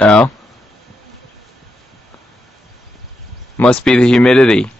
Oh. Must be the humidity.